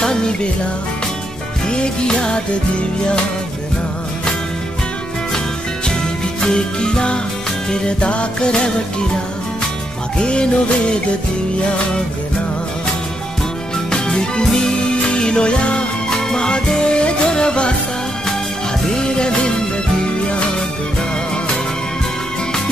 තනි වෙලා ඔහේ ගියාද දිව්‍යාංගනා ජීවිතේ කියා පෙරදා කරවටිලා මගේ නොවේද දිව්‍යාංගනා නික්මී නොයා මාදේ දොරවසා හදේ රැඳෙන්න දිව්‍යාංගනා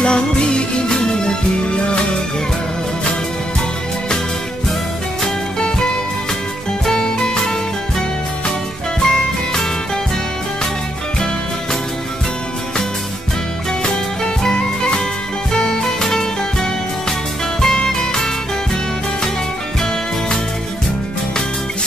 ලංවී ඉඳින්න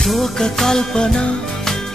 ශෝක කල්පනා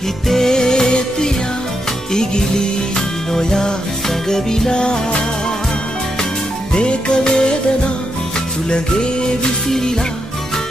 හිතේ තියා ඉගිලි නොයා සැඟවිලා. දේක වේදනා සුළඟේ විසිරිලා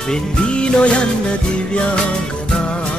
වෙන්වී නොයන්න දිව්‍යාංගනා.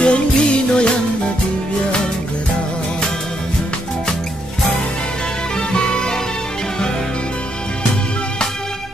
වෙන්වී නොයන්න දිව්‍යාංගනා.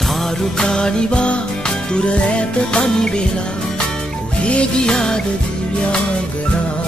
තාරුකානිවා දුර ඇත තනි වෙලා ඔහේ ගියාද දිව්‍යාංගනා?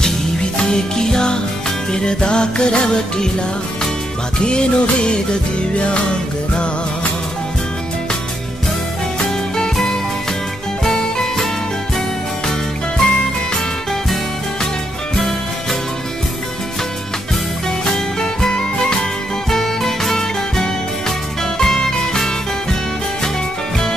ජීවිතය කියා පෙරදා කරවටිලා මගේ නොවේද දිව්‍යාංගනා?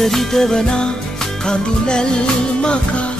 දැසරිතවනා කඳුලැල් මකා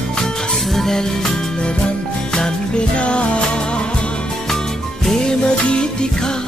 හසරැල්ලරන් ලන්වෙලා ප්‍රේම ගීතිකා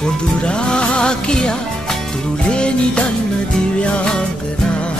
කොඳුරා කියා තුරුලේ නිදන්න දිව්‍යාංගනා.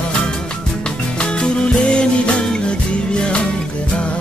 තුරුලේ නිදන්න දිව්‍යාංගනා.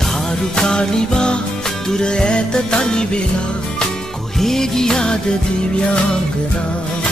තාරුකානිවා දුර ඇත තනි වෙලා කොහේ ගියාද දිව්‍යාංගනා?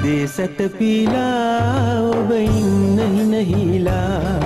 මහදේ සැතපීලා ඔබ ඉන්න හිනහිලා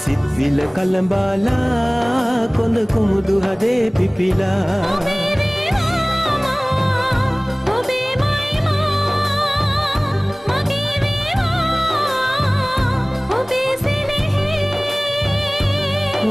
සිත්විල කළඹාලා කොඳ කුමුදු හදේ පිපිලා.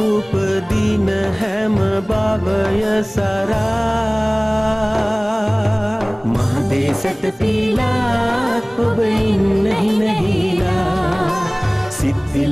උපදින හැම භවය සරා. මහදේ සැතපීලා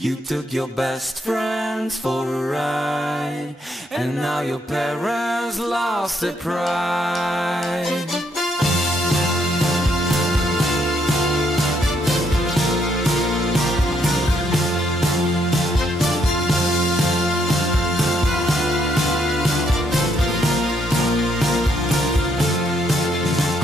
You took your best friends for a ride. And now your parents lost their pride.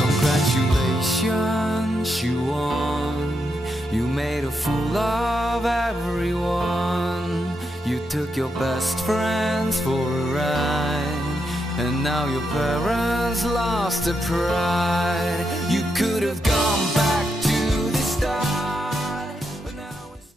Congratulations, you won. You made a fool of of everyone. You took your best friends for a ride, and now your parents lost their pride. You could have gone back to the start. But now it's...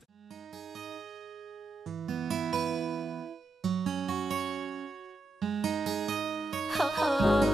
Oh,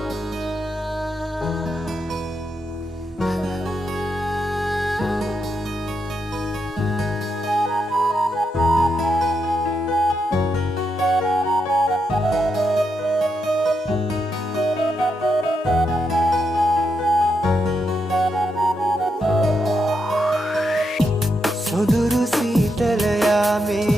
සීතල යාමේ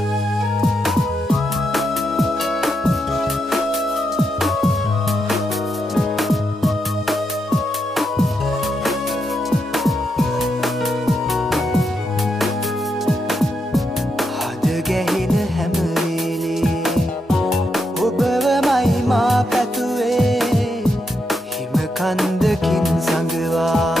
sandılar